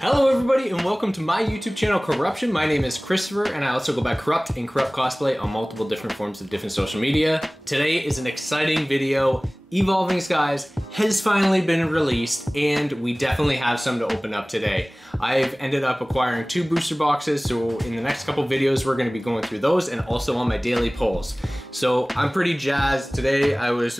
Hello everybody and welcome to my YouTube channel Corruption. My name is Christopher and I also go by Corrupt and Corrupt Cosplay on multiple different forms of different social media. Today is an exciting video. Evolving Skies has finally been released and we definitely have some to open up today. I've ended up acquiring two booster boxes so in the next couple videos we're going to be going through those and also on my daily polls. So I'm pretty jazzed. Today I was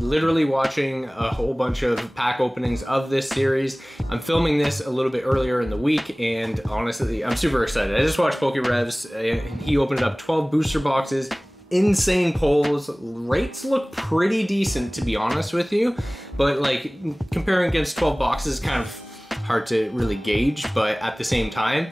literally watching a whole bunch of pack openings of this series. I'm filming this a little bit earlier in the week and honestly I'm super excited. I just watched PokeRevs and he opened up 12 booster boxes insane polls. Rates look pretty decent to be honest with you, but like comparing against 12 boxes is kind of hard to really gauge, but at the same time,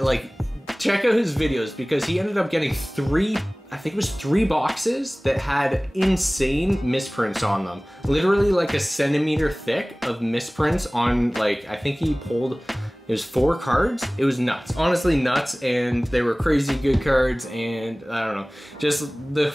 like check out his videos because he ended up getting three I think it was three boxes that had insane misprints on them. Literally like a centimeter thick of misprints on like, I think he pulled, it was four cards. It was nuts, honestly nuts. And they were crazy good cards. And I don't know, just the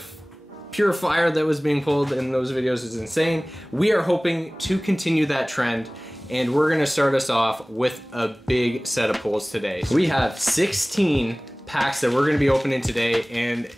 pure fire that was being pulled in those videos is insane. We are hoping to continue that trend and we're gonna start us off with a big set of pulls today. We have 16 packs that we're gonna be opening today and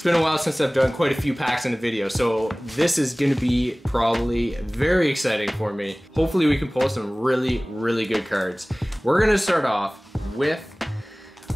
it's been a while since I've done quite a few packs in a video, so this is gonna be probably very exciting for me. Hopefully we can pull some really, really good cards. We're gonna start off with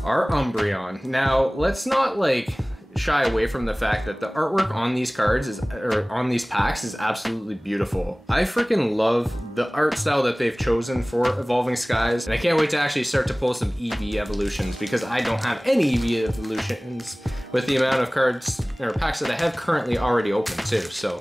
our Umbreon. Now, let's not like shy away from the fact that the artwork on these cards is or on these packs is absolutely beautiful. I freaking love the art style that they've chosen for Evolving Skies, and I can't wait to actually start to pull some Eevee evolutions because I don't have any Eevee evolutions with the amount of cards or packs that I have currently already open too. So,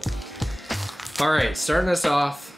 all right, starting us off,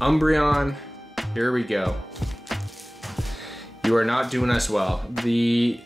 Umbreon. Here we go. You are not doing us well. The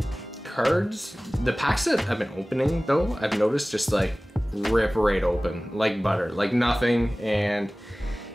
cards, the packs that I've been opening though, I've noticed just like rip right open, like butter, like nothing. And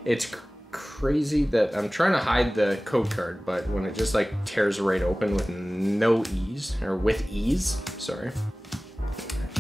it's crazy that I'm trying to hide the code card, but when it just like tears right open with no ease, or with ease, sorry,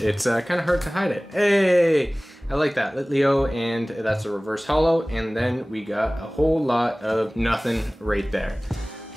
it's uh, kind of hard to hide it. Hey! I like that. Litleo, and that's a reverse holo. and then we got a whole lot of nothing right there.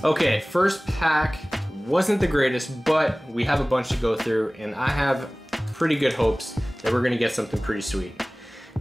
Okay, first pack wasn't the greatest, but we have a bunch to go through and I have pretty good hopes that we're gonna get something pretty sweet.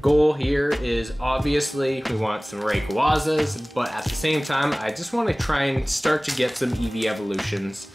Goal here is obviously we want some Rayquazas, but at the same time, I just wanna try and start to get some Eevee evolutions.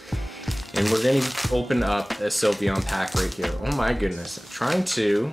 And we're gonna open up a Sylveon pack right here. Oh my goodness, I'm trying to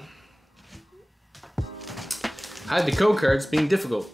hide the code cards being difficult.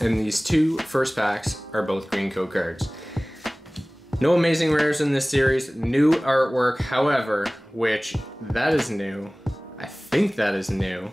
And these two first packs are both green code cards. No amazing rares in this series, new artwork, however, which that is new. I think that is new.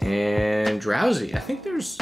And Drowzee, I think there's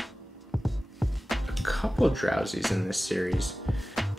a couple Drowzees in this series.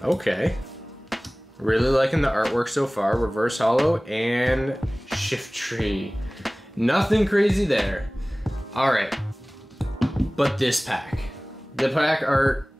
Okay. Really liking the artwork so far. Reverse Holo and Shiftry. Nothing crazy there. All right. But this pack. The pack art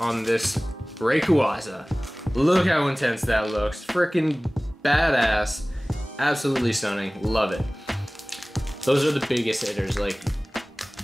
on this Rayquaza. Look how intense that looks. Freaking badass. Absolutely stunning. Love it. Those are the biggest hitters. Like,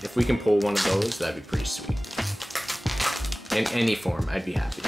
if we can pull one of those, that'd be pretty sweet. In any form, I'd be happy.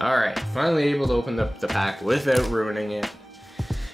All right, finally able to open up the pack without ruining it.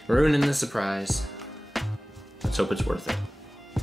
Ruining the surprise. Let's hope it's worth it.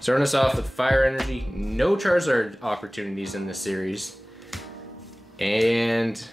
Starting us off with Fire Energy. No Charizard opportunities in this series. And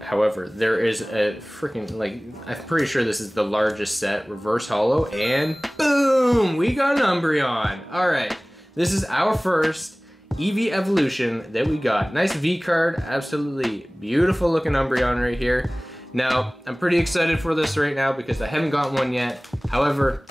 however, there is a freaking like I'm pretty sure this is the largest set reverse holo and boom, we got an Umbreon. All right, this is our first Eevee evolution that we got. Nice V card, absolutely beautiful looking Umbreon right here. Now, I'm pretty excited for this right now because I haven't got one yet. However,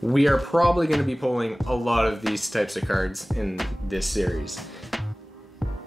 we are probably going to be pulling a lot of these types of cards in this series.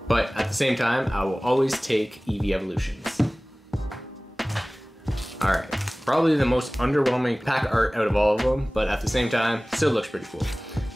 But at the same time, I will always take Eevee Evolutions. All right, probably the most underwhelming pack art out of all of them, but at the same time, still looks pretty cool.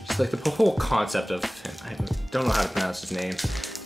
Just like the whole concept of, I don't know how to pronounce his name,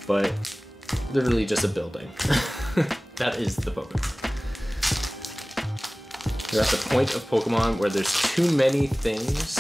but literally just a building. that is the Pokemon. We're at the point of Pokemon where there's too many things,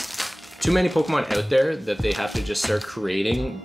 too many Pokemon out there that they have to just start creating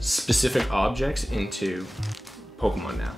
specific objects into Pokemon now.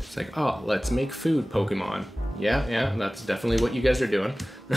It's like, oh, let's make food Pokemon. Yeah, yeah, that's definitely what you guys are doing.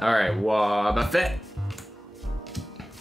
All right, Wobbuffet.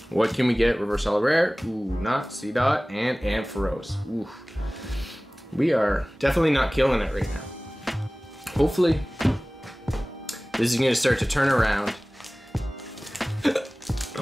What can we get? Reverse Holo Rare. Ooh, not C-Dot, and Ampharos. Ooh. We are definitely not killing it right now. Hopefully, this is gonna start to turn around.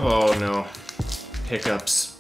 Oh no. Hiccups.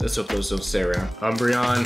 Let's hope those don't stay around. Umbreon.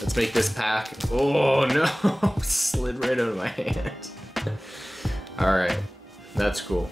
Let's make this pack. Oh no, slid right out of my hand. All right, that's cool.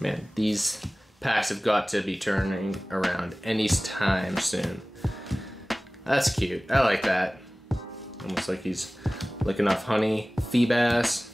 Man, these packs have got to be turning around any time soon. That's cute. I like that. Almost like he's licking off honey. Feebas.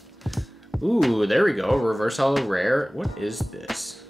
Ooh, there we go. Reverse Holo Rare. What is this?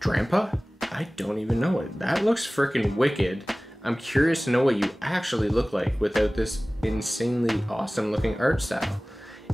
Drampa? I don't even know it. That looks freaking wicked. I'm curious to know what you actually look like without this insanely awesome looking art style.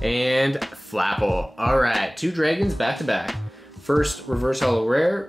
And Flapple. All right, two dragons back to back. First reverse holo rare,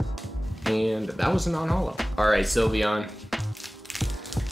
and that was a non-holo. All right, Sylveon,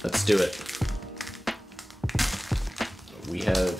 let's do it. We have,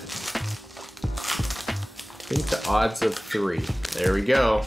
think the odds of three. There we go.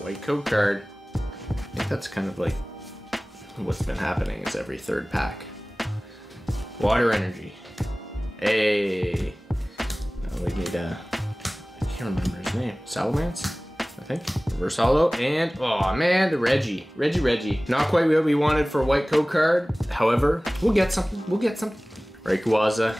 White code card. I think that's kind of like what's been happening is every third pack. Water energy. Hey. Now we need a, I can't remember his name. Salamence? I think. Reverse holo, and oh man, the Reggie. Reggie Reggie. Not quite what we wanted for a white code card. However, we'll get something. We'll get something. Rayquaza.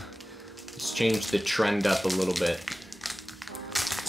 Let's change the trend up a little bit.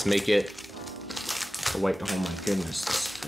Let's make it white. Oh my goodness.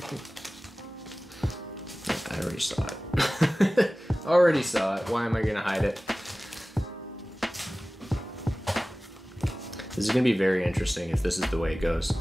I already saw it. already saw it. Why am I gonna hide it? This is gonna be very interesting if this is the way it goes.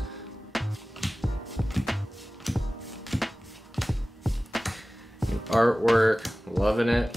artwork, loving it.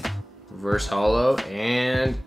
Reverse Holo and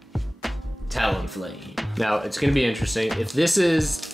Talonflame. Now it's gonna be interesting. If this is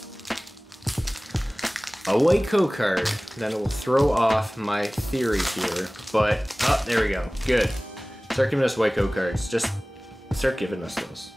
a code card, then it will throw off my theory here. But, oh, there we go. Good. Start giving us code cards. Just start giving us those.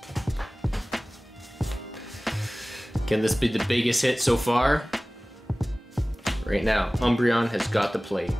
Can this be the biggest hit so far? Right now, Umbreon has got the plate.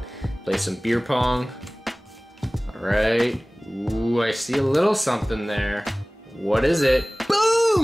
Play some beer pong, All right, Ooh, I see a little something there. What is it? Boom!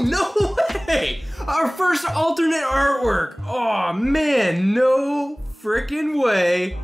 No way! Our first alternate artwork. Oh man, no freaking way.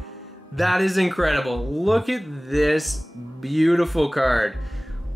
That is incredible. Look at this beautiful card.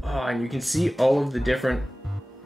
Oh, and you can see all of the different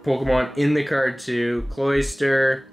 Pokemon in the card too. Cloyster.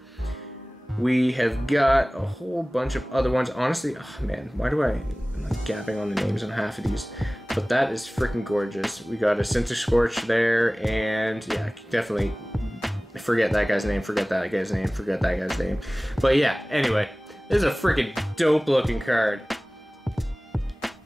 We have got a whole bunch of other ones. Honestly, oh man, why do I, I'm like gapping on the names on half of these. But that is freaking gorgeous. We got a Centiskorch there, and yeah, definitely forget that guy's name, forget that guy's name, forget that guy's name. But yeah, anyway, this is a freaking dope looking card.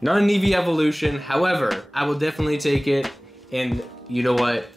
Not an Eevee evolution, however, I will definitely take it. And you know what?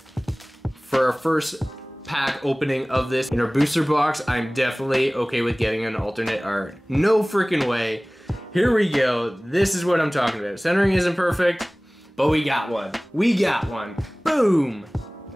For our first pack opening of this in our booster box, I'm definitely okay with getting an alternate art. No freaking way. Here we go. This is what I'm talking about. Centering isn't perfect, but we got one. We got one. Boom.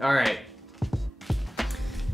All right.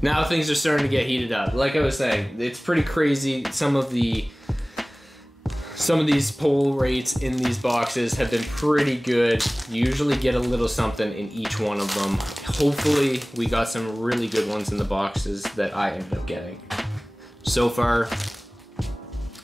Now things are starting to get heated up. Like I was saying, it's pretty crazy. Some of the some of these pull rates in these boxes have been pretty good. You usually get a little something in each one of them. Hopefully we got some really good ones in the boxes that I ended up getting. So far,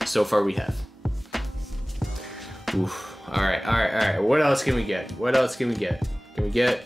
so far we have. Oof. All right, all right, all right. What else can we get? What else can we get? Can we get?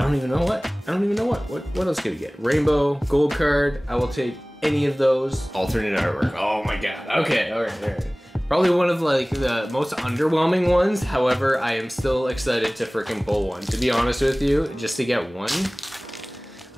I don't even know what. I don't even know what. What, what else can we get? Rainbow, gold card. I will take any of those. Alternate artwork. Oh my god. Okay, all right, all right. Probably one of like the most underwhelming ones. However, I am still excited to freaking pull one. To be honest with you, just to get one,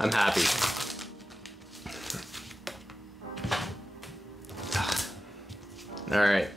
I'm happy. All right.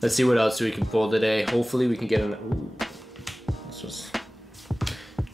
Let's see what else we can pull today. Hopefully we can get an, ooh,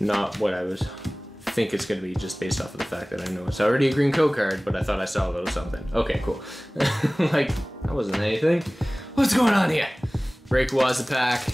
not what I was think it's gonna be just based off of the fact that I know it's already a green code card, but I thought I saw a little something. Okay, cool. like, that wasn't anything. What's going on here? Rayquaza pack.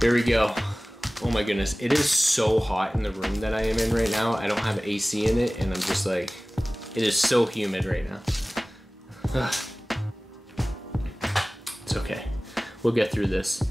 Here we go. Oh my goodness, it is so hot in the room that I am in right now. I don't have AC in it, and I'm just like, it is so humid right now. it's okay. We'll get through this.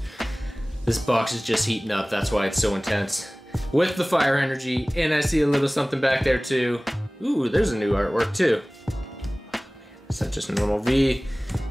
This box is just heating up, that's why it's so intense. With the fire energy, and I see a little something back there too. Ooh, there's a new artwork too. Is that just a normal V?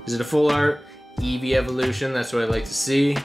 Is it a full art? Eevee evolution, that's what I like to see.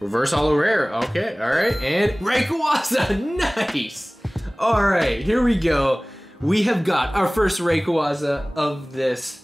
Reverse Holo Rare, okay, all right. And Rayquaza, nice. All right, here we go. We have got our first Rayquaza of this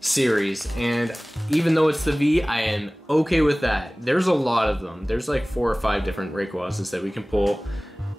series. And even though it's the V, I am okay with that. There's a lot of them. There's like four or five different Rayquazas that we can pull.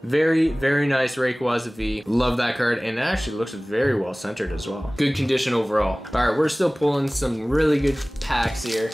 Very, very nice Rayquaza V. Love that card, and it actually looks very well centered as well. Good condition overall. All right, we're still pulling some really good packs here,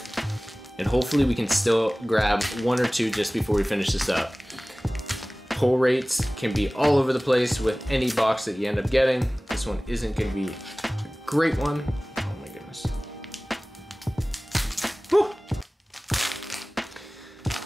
and hopefully we can still grab one or two just before we finish this up. Pull rates can be all over the place with any box that you end up getting. This one isn't gonna be a great one.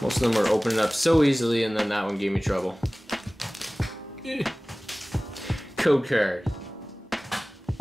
Most of them were opening up so easily, and then that one gave me trouble. Code card.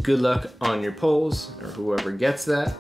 Good luck on your polls, or whoever gets that.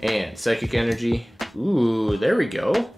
And Psychic Energy. Ooh, there we go.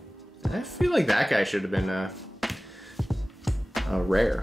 I feel like that guy should have been a, a rare.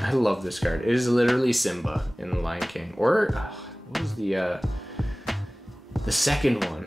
I love this card. It is literally Simba in The Lion King. Or, what was the, uh, the second one?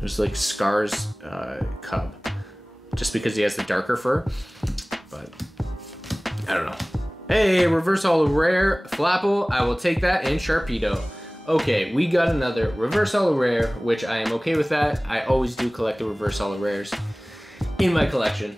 Was like Scar's uh, cub just because he has the darker fur. But I don't know. Hey, reverse holo rare Flapple. I will take that in Sharpedo. Okay, we got another reverse holo rare, which I am okay with that. I always do collect the reverse holo rares in my collection.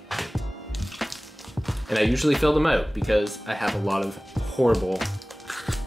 And I usually fill them out because I have a lot of horrible,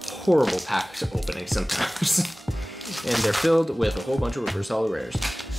horrible packs opening sometimes. and they're filled with a whole bunch of reverse holo rares.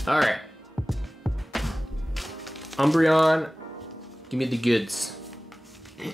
All right. Umbreon, give me the goods.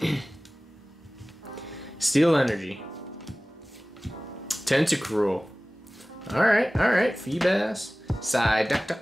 Steel Energy. Tentacruel. Alright, alright. Feebas. Psyduck.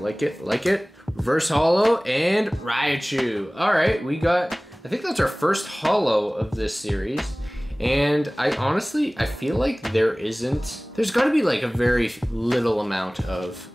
Like it, like it. Reverse Holo and Raichu. Alright, we got, I think that's our first Holo of this series. And I honestly, I feel like there isn't, there's gotta be like a very little amount of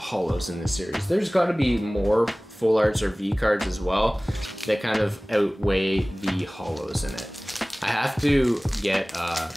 holos in this series. There's gotta be more full arts or V cards as well that kind of outweigh the holos in it. I have to get, uh,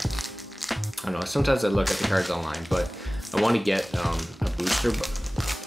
I don't know, sometimes I look at the cards online, but I want to get um, a booster,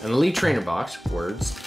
an Elite Trainer box, words,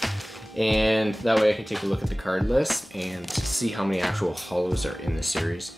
and that way I can take a look at the card list and see how many actual holos are in the series.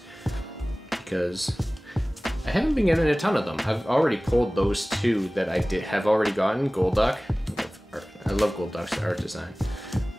Because I haven't been getting a ton of them. I've already pulled those two that I did have already gotten, Golduck. I love Golduck's art design.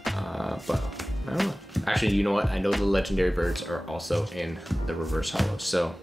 Uh, but I don't know. Actually, you know what? I know the legendary birds are also in the reverse holo. So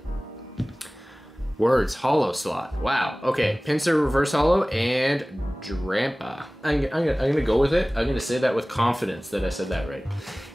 words holo slot. Wow. Okay, Pinsir reverse holo, and Drampa. I'm, I'm, gonna, I'm gonna go with it. I'm gonna say that with confidence that I said that right.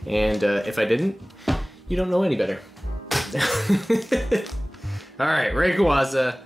And uh, if I didn't, you don't know any better. All right, Rayquaza.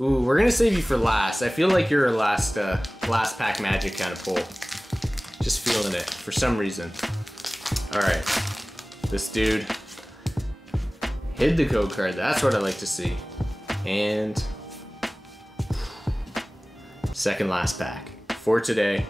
Ooh, we're gonna save you for last. I feel like you're a last, uh, last pack magic kind of pull. Just feeling it for some reason. All right, this dude hid the code card. That's what I like to see. And second last pack for today.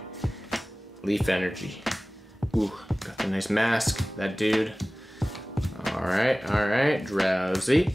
Leaf Energy. Ooh, got the nice mask. That dude. All right, all right. Drowzee.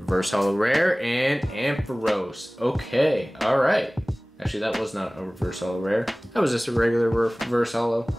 Reverse Holo Rare and Ampharos. Okay, all right. Actually, that was not a reverse holo rare. That was just a regular reverse holo.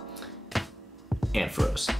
Ampharos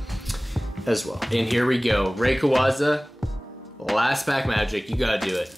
as well. And here we go. Rayquaza, last pack magic. You gotta do it.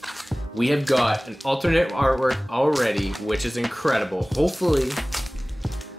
We have got an alternate artwork already, which is incredible. Hopefully,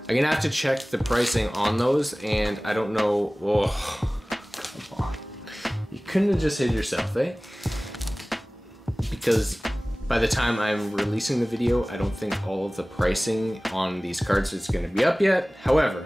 I'm gonna have to check the pricing on those, and I don't know. Oh, come on. You couldn't have just hid yourself, eh? Because by the time I'm releasing the video, I don't think all of the pricing on these cards is gonna be up yet. However,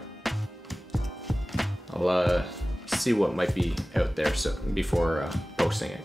I'll uh, see what might be out there so before uh, posting it.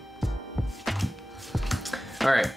All right,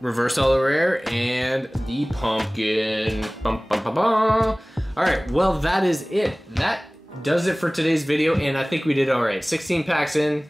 reverse holo rare and the pumpkin. Bum, bum, bum. All right, well that is it. That does it for today's video and I think we did all right. 16 packs in,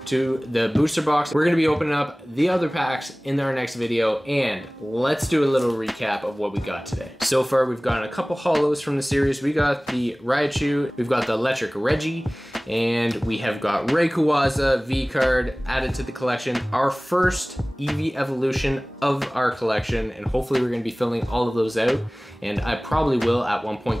to the booster box. We're gonna be opening up the other packs in our next video and let's do a little recap of what we got today. So far we've gotten a couple holos from the series. We got the Raichu, we've got the Electric Reggie, and we have got Rayquaza V-Card added to the collection. Our first Eevee evolution of our collection and hopefully we're gonna be filling all of those out and I probably will at one point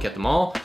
get them all.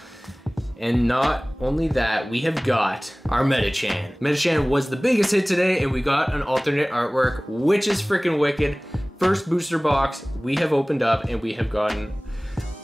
And not only that, we have got our Metachan. Metachan was the biggest hit today and we got an alternate artwork, which is freaking wicked. First booster box we have opened up and we have gotten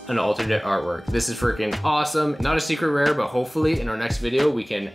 an alternate artwork. This is freaking awesome. Not a secret rare, but hopefully in our next video we can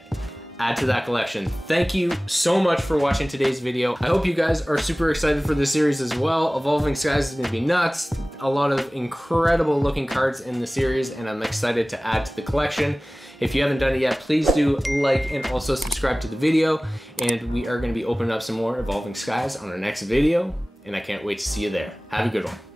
add to that collection. Thank you so much for watching today's video. I hope you guys are super excited for this series as well. Evolving Skies is gonna be nuts. A lot of incredible looking cards in the series and I'm excited to add to the collection. If you haven't done it yet, please do like and also subscribe to the video. And we are gonna be opening up some more Evolving Skies on our next video. And I can't wait to see you there. Have a good one.